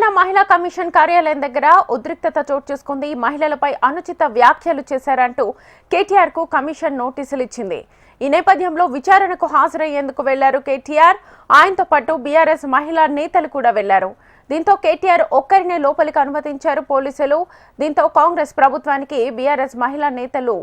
తెలంగాణ మహిళా కమిషన్ కార్యాలయం దగ్గర ఉద్రిక్తత చోటు చేసుకుంది. మహిళలపై అనుచిత వ్యాఖ్యలు చేశారంటూ కేటీఆర్కు కమిషన్ నోటీసులు ఇచ్చింది. ఈ నేపథ్యంలో విచారణకు హాజరయ్యేందుకు వెళ్ళారు కేటీఆర్. ఆయనతో పాటు బీఆర్ఎస్ మహిళా నేతలు కూడా వెళ్ళారు. దీంతో కేటీఆర్ ఒక్కరినే లోపలికి అనుమతించారు పోలీసులు. దీంతో కాంగ్రెస్ ప్రభుత్వానికి బీఆర్ఎస్ మహిళా నేతలు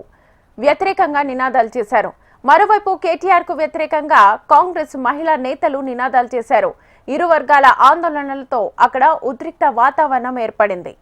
వ్యతిరేకంగా నినాదాలు చేశారు. మరోవైపు కేటీఆర్కు వ్యతిరేకంగా కాంగ్రెస్ మహిళా నేతలు నినాదాలు చేశారు. ఇరు వర్గాల ఆందోళనలతో అక్కడ ఉద్రిక్త వాతావరణం ఏర్పడింది.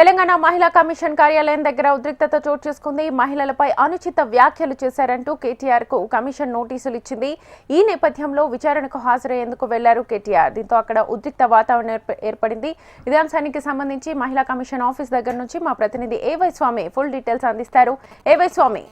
తెలంగాణ మహిళా కమిషన్ కార్యాలయం దగ్గర ఉద్రిక్తత చోటు చేసుకుంది. మహిళలపై అనుచిత వ్యాఖ్యలు చేశారంటూ కేటీఆర్కు కమిషన్ నోటీసులు ఇచ్చింది. ఈ నేపథ్యంలో విచారణకు హాజరయ్యేందుకు వెళ్ళారు కేటీఆర్. దీంతో అక్కడ ఉద్రిక్త వాతావరణం ఏర్ప- ఏర్పడింది. ఇదే అంశానికి సంబంధించి మహిళా కమిషన్ ఆఫీస్ దగ్గర నుంచి మా ప్రతినిధి ఏవై స్వామి ఫుల్ డీటెయిల్స్ అందిస్తారు. ఏవై స్వామి.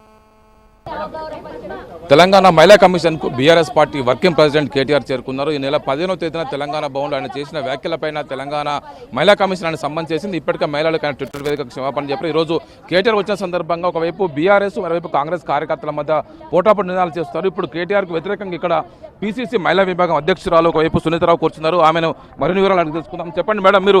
తెలంగాణ మహిళా కమిషన్కు BRS party working president KTR చేరుకున్నారు. ఈ నెల పదిహేనో తేదీన తెలంగాణ భవన్లో ఆయన చేసిన వ్యాఖ్యలపైన తెలంగాణ మహిళా కమిషన్ ఆయన సంబంధం చేసింది ఇప్పటికే మహిళలకు ఆయన ట్విట్టర్ వేదిక క్షమాపణ చెప్పారు. ఈరోజు రోజు కేటీఆర్ వచ్చిన సందర్భంగా ఒకవైపు బీఆర్ఎస్ మరోవైపు కాంగ్రెస్ కార్యకర్తల మధ్య పోటాపోటీ నిర్ణయాలు చేస్తారు ఇప్పుడు కేటీఆర్కు వ్యతిరేకంగా ఇక్కడ పీసీసీ మహిళా విభాగం అధ్యక్షురాలు ఒకవైపు సునీతరావు కూర్చున్నారు. ఆమెను మరిన్ని వివరాలు అడిగి తెలుసుకుందాం. చెప్పండి మేడం మీరు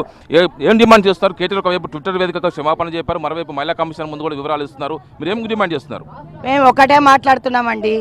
ఏం డిమాండ్ చేస్తారు కేటీఆర్ ఒకవైపు ట్విట్టర్ వేదికతో క్షమాపణ చెప్పారు. మరోవైపు మహిళా కమిషన్ ముందు కూడా వివరాలు ఇస్తున్నారు. మీరు ఏం డిమాండ్ చేస్తున్నారు? మేము ఒకటే మాట్లాడుతున్నామండి.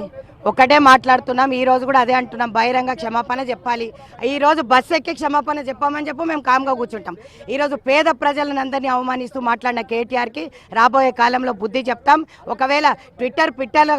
ఒకటే మాట్లాడుతున్నాం ఈ రోజు కూడా అదే అంటున్నాం. బహిరంగ క్షమాపణ చెప్పాలి. ఈ రోజు బస్సు ఎక్కి క్షమాపణ చెప్పామని చెప్పి మేము కామ్గా కూర్చుంటాం. ఈ రోజు పేద ప్రజలను అందరినీ అవమానిస్తూ మాట్లాడిన కేటీఆర్కి రాబోయే కాలంలో బుద్ధి చెప్తాం. ఒకవేళ ట్విట్టర్ పిట్టర్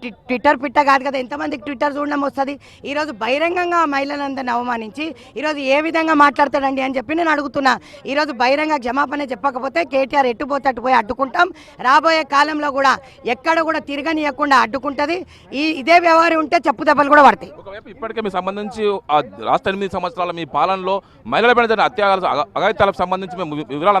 ట్విట్టర్ పిట్ట కాదు కదా ఎంతమందికి ట్విట్టర్ చూడడం వస్తుంది? ఈ రోజు బహిరంగంగా మహిళలందరినీ అవమానించి ఈరోజు ఏ విధంగా మాట్లాడతాడండి అని చెప్పి నేను అడుగుతున్నా. ఈరోజు బహిరంగ క్షమాపణ చెప్పకపోతే కేటీఆర్ ఎట్టుపోతే అటు పోయి అడ్డుకుంటాం. రాబోయే కాలంలో కూడా ఎక్కడ కూడా తిరగనియకుండా అడ్డుకుంటుంది. ఈ ఇదే వ్యవహారం ఉంటే చెప్పు దెబ్బలు కూడా పడతాయి. ఒకవైపు ఇప్పటికే మీ సంబంధించి ఆ రాష్ట్ర ఎనిమిది సంవత్సరాల మీ పాలనలో మహిళలపైన జరిగిన అత్యాచారాలు అగాయితాలకు సంబంధించి మేము వివరాలు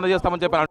అందజేస్తామని చెప్పి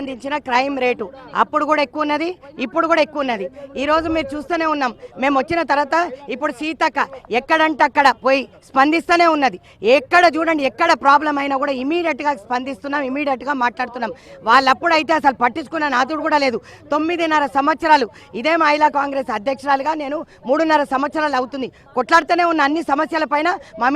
సంబంధించిన క్రైమ్ రేటు. అప్పుడు కూడా ఎక్కువ ఉన్నది ఇప్పుడు కూడా ఎక్కువ ఉన్నది. ఈరోజు మీరు చూస్తూనే ఉన్నాం మేము వచ్చిన తర్వాత ఇప్పుడు సీతక్క ఎక్కడంటే అక్కడ పోయి స్పందిస్తూనే ఉన్నది. ఎక్కడ చూడండి ఎక్కడ ప్రాబ్లం అయినా కూడా ఇమీడియట్గా స్పందిస్తున్నాం ఇమీడియట్గా మాట్లాడుతున్నాం. వాళ్ళప్పుడు అయితే అసలు పట్టించుకున్న నాతుడు కూడా లేదు. తొమ్మిదిన్నర సంవత్సరాలు ఇదే మహిళా కాంగ్రెస్ అధ్యక్షురాలుగా నేను మూడున్నర సంవత్సరాలు అవుతుంది. కొట్లాడుతూనే ఉన్న అన్ని సమస్యల పైన మా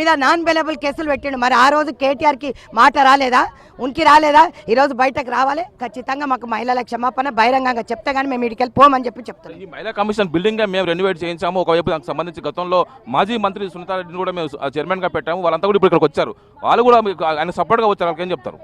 మీద నాన్ బెలబుల్ కేసులు పెట్టిండు. మరి ఆ రోజు కేటీఆర్కి మాట రాలేదా? ఉనికి రాలేదా? ఈరోజు బయటకు రావాలి? ఖచ్చితంగా మాకు మహిళల క్షమాపణ బహిరంగంగా చెప్తే కానీ మేము ఇడికెళ్ళి పోమని చెప్పి చెప్తున్నాం. ఈ మహిళా కమిషన్ బిల్డింగ్ మేము రెన్యువేట్ చేయించాము. ఒకవైపు దానికి సంబంధించి గతంలో మాజీ మంత్రి సునీతారెడ్డిని కూడా మేము చైర్మన్గా పెట్టాము. వాళ్ళంతా కూడా ఇప్పుడు ఇక్కడికి వచ్చారు. వాళ్ళు కూడా ఆయన సపోర్ట్గా వచ్చారు. వాళ్ళకి ఏం చెప్తారు?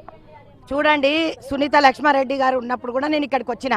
చూడండి సునీత లక్ష్మారెడ్డి గారు ఉన్నప్పుడు కూడా నేను ఇక్కడికి వచ్చిన.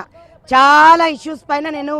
చాలా ఇష్యూస్ పైన నేను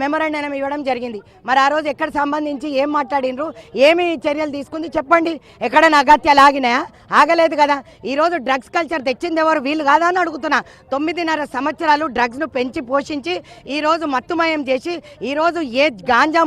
మెమరాండం ఇవ్వడం జరిగింది. మరి ఆ రోజు ఎక్కడ సంబంధించి ఏం మాట్లాడినరు ఏమి చర్యలు తీసుకుంది? చెప్పండి. ఎక్కడ అగత్యాలు ఆగినాయా? ఆగలేదు కదా. ఈరోజు డ్రగ్స్ కల్చర్ తెచ్చింది ఎవరు? వీళ్ళు కాదా అని అడుగుతున్నా. తొమ్మిదిన్నర సంవత్సరాలు డ్రగ్స్ను పెంచి పోషించి ఈరోజు మత్తుమయం చేసి ఈరోజు ఏ గాంజా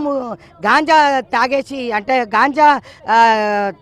గాంజా తాగేసి అంటే గాంజా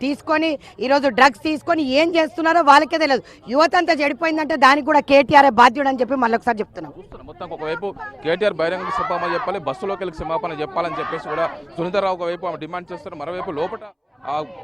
తీసుకొని ఈరోజు డ్రగ్స్ తీసుకొని ఏం చేస్తున్నారో వాళ్ళకే తెలియదు. యువత అంతా చెడిపోయిందంటే దానికి కూడా కేటీఆర్ బాధ్యుడు అని చెప్పి మళ్ళీ ఒకసారి చెప్తున్నాం ఒకవైపు కేటీఆర్ బహిరంగ సభ చెప్పాలి బస్సులోకి వెళ్ళి క్షమాపణ చెప్పాలని చెప్పేసి కూడా సునీతారావు ఒకవైపు ఆమె డిమాండ్ చేస్తారు మరోవైపు లోపల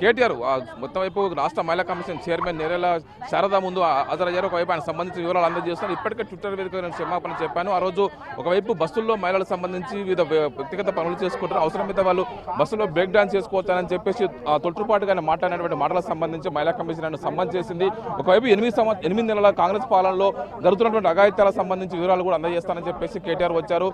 కేటీఆర్ మొత్తం వైపు రాష్ట్ర మహిళా కమిషన్ చైర్మన్ నేరేల శారద ముందు హాజరయ్యారు. ఒకవైపు ఆయన సంబంధించిన వివరాలు అందజేస్తున్నారు. ఇప్పటికే ట్విట్టర్ వేదిక నేను క్షమాపణ చెప్పాను. ఆ రోజు ఒకవైపు బస్సుల్లో మహిళలకు సంబంధించి వివిధ వ్యక్తిగత పనులు చేసుకుంటారు అవసరమైతే వాళ్ళు బస్సులో బ్రేక్ డాన్స్ చేసుకోవచ్చారని చెప్పేసి ఆ తొట్టుపాటుగా ఆయన మాట్లాడినటువంటి మాటలకు సంబంధించి మహిళా కమిషన్ ఆయన సంబంధం చేసింది. ఒకవైపు ఎనిమిది సంవత్సరం ఎనిమిది నెలల కాంగ్రెస్ పాలనలో జరుగుతున్నటువంటి అఘాయిత్యాలకు సంబంధించి వివరాలు కూడా అందజేస్తానని చెప్పేసి కేటీఆర్ వచ్చారు.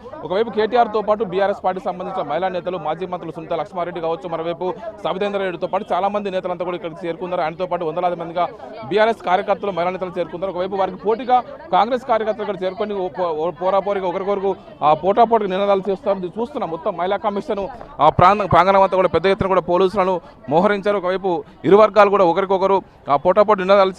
ఒకవైపు కేటీఆర్తో పాటు బీఆర్ఎస్ పార్టీకి సంబంధించిన మహిళా నేతలు మాజీ మంత్రులు సునీత లక్ష్మారెడ్డి కావచ్చు. మరోవైపు సబితేంద్ర నాయుడుతో పాటు చాలా మంది నేతలంతా కూడా ఇక్కడికి చేరుకున్నారు. ఆయనతో పాటు వందలాది మందిగా బీఆర్ఎస్ కార్యకర్తలు మహిళా నేతలు చేరుకున్నారు. ఒకవైపు వారికి పోటీగా కాంగ్రెస్ కార్యకర్తలు ఇక్కడ చేరుకొని పో- పోరాపోరిగా ఒకరికొరకు ఆ పోటాపోటీకి నినాదాలు చేస్తాం చూస్తున్నాం. మొత్తం మహిళా కమిషన్ ఆ ప్రాంగ ప్రాంగణం అంతా కూడా పెద్ద ఎత్తున కూడా పోలీసులను మోహరించారు. ఒకవైపు ఇరు వర్గాలు కూడా ఒకరికొకరు ఆ పోటాపోటీ నినాదాలు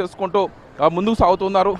చేసుకుంటూ ముందుకు సాగుతున్నారు.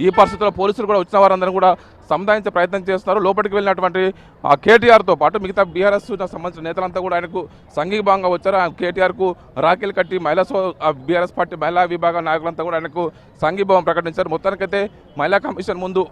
ఈ పరిస్థితుల్లో పోలీసులు కూడా వచ్చిన వారందరూ కూడా సంధానించే ప్రయత్నం చేస్తున్నారు. లోపలికి వెళ్ళినటువంటి ఆ కేటీఆర్తో పాటు మిగతా బీఆర్ఎస్ సంబంధించిన నేతలంతా కూడా ఆయనకు సంఘీభావంగా వచ్చారు. కేటీఆర్కు రాఖీలు కట్టి మహిళా బీఆర్ఎస్ పార్టీ మహిళా విభాగ నాయకులంతా కూడా ఆయనకు సంఘీభావం ప్రకటించారు. మొత్తానికైతే మహిళా కమిషన్ ముందు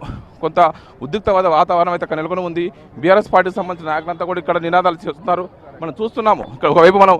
కొంత ఉద్రిక్తవాద వాతావరణం అయితే అక్కడ నెలకొని ఉంది బీఆర్ఎస్ పార్టీకి సంబంధించిన నాయకులంతా కూడా ఇక్కడ నినాదాలు చేస్తున్నారు. మనం చూస్తున్నాము. ఇక్కడ ఒకవైపు మనం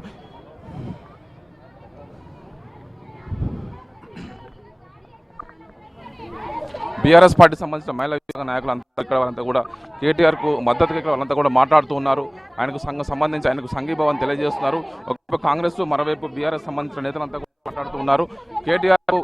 బీఆర్ఎస్ పార్టీ సంబంధించిన మహిళా విభాగ నాయకులు అంతా ఇక్కడ వాళ్ళంతా కూడా కేటీఆర్కు మద్దతుగా ఇక్కడ వాళ్ళంతా కూడా మాట్లాడుతూ ఉన్నారు. ఆయనకు సంఘ సంబంధించి ఆయనకు సంఘీభావం తెలియజేస్తున్నారు. ఒకవైపు కాంగ్రెస్ మరోవైపు బీఆర్ఎస్ సంబంధించిన నేతలంతా కూడా మాట్లాడుతూ ఉన్నారు. కేటీఆర్కు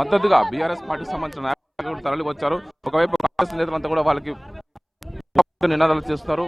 మద్దతుగా బీఆర్ఎస్ పార్టీకి సంబంధించిన నాయకులు తరలి వచ్చారు ఒకవైపు కాంగ్రెస్ నేతలంతా కూడా వాళ్ళకి నినాదాలు చేస్తున్నారు.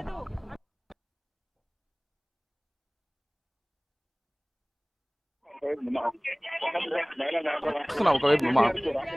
ఒకవైపు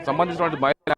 సంబంధించినటువంటి మహిళా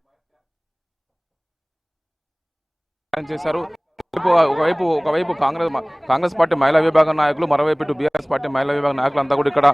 చేశారు? ఒకవైపు- ఒకవైపు కాంగ్రెస్ కాంగ్రెస్ పార్టీ మహిళా విభాగం నాయకులు మరోవైపు ఇటు బీఆర్ఎస్ పార్టీ మహిళా విభాగం నాయకులు అంతా కూడా ఇక్కడ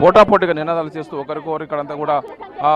పోటాపోటీగా నినాదాలు చేస్తూ ఒకరికొకరు ఇక్కడంతా కూడా ఆ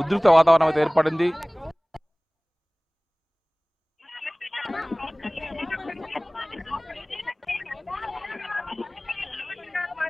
ఉద్రిక్త వాతావరణం అయితే ఏర్పడింది.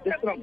చూస్తున్నాం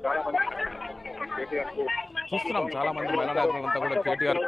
చాలా మంది. మహిళా నాయకులంతా కూడా కేటీఆర్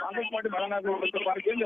కాంగ్రెస్ పార్టీ బల నాయకులు వారికి ఏం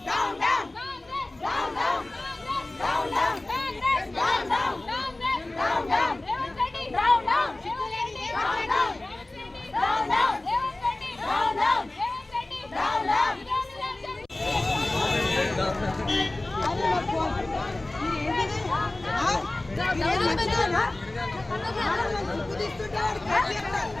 లేదు.